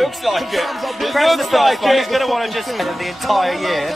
Looks like it. It the looks like first one. He's going to want to just spend the entire year.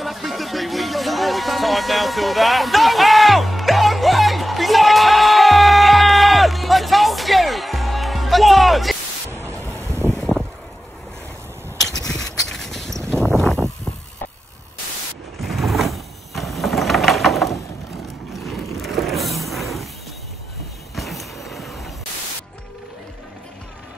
Three weeks, four weeks time now till that. No! No way! He's what? I told you! I what?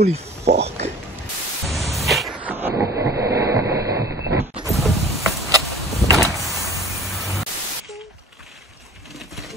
Holy fuck.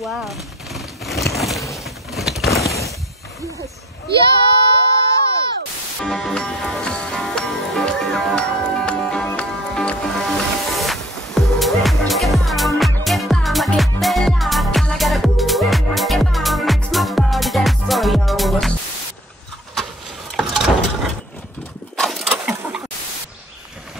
Wow.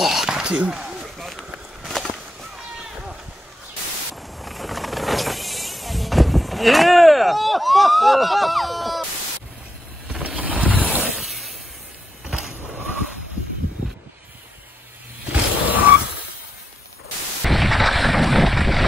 Fuck, dude. Yeah!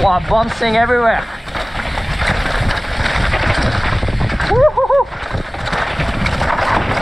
Wow, bouncing everywhere.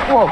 Whoa.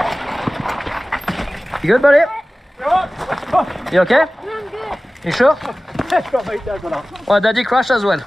You good, buddy? You okay? I'm good. You sure? Well, daddy crashed as well.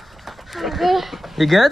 I'm good. You good?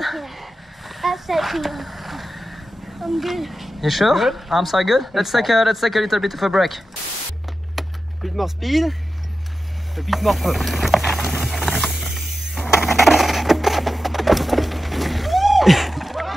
I said to you. I'm good. You sure? Good? Arms are good? Let's take a let's take a little bit of a break. A Bit more speed. A bit more pump.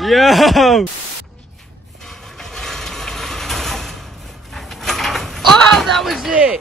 Yo! Oh, that was it!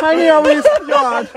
Hanging on with his yard.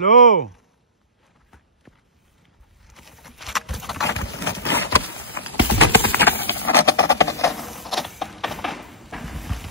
Slow.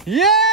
Yeah!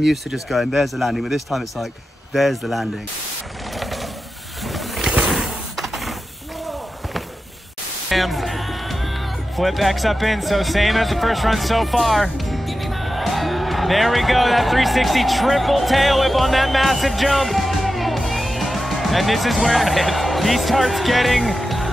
I'm used to just going, there's the landing, but this time it's like, there's the landing. Flip X up in, so same as the first run so far. There we go, that 360 triple tail whip on that massive jump. And this is where he starts getting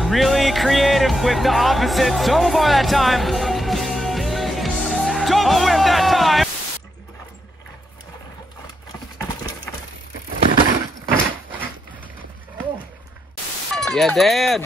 Really creative with the opposite. So far that time. Yeah, Dad.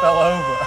Fell over.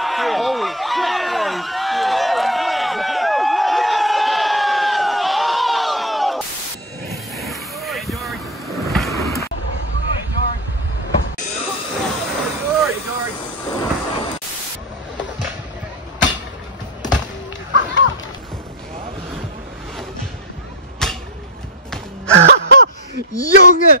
Junge!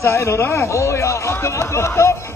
Sein, oder? Oh ja, Achtung, Achtung, Achtung!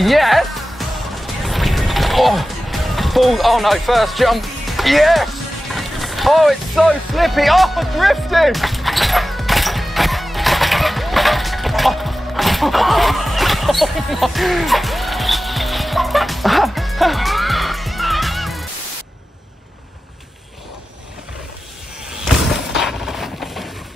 Yes. Oh. Oh no, first jump. Yes. Oh, it's so slippy. Oh, drifting. Oh. Oh, Yo!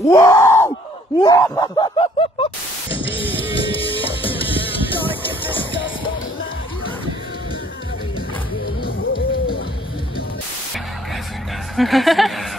Whoa! Whoa!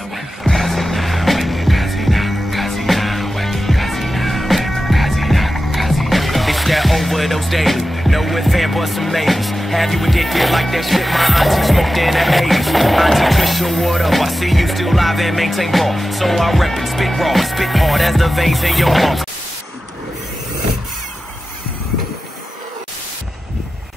It's that overdose daily. No if and but some maybes. Have you addicted like that shit my auntie smoked in the 80s? Auntie, your word up. I see you still live and maintain raw. So I rep it, spit raw, spit hard as the veins in your arms.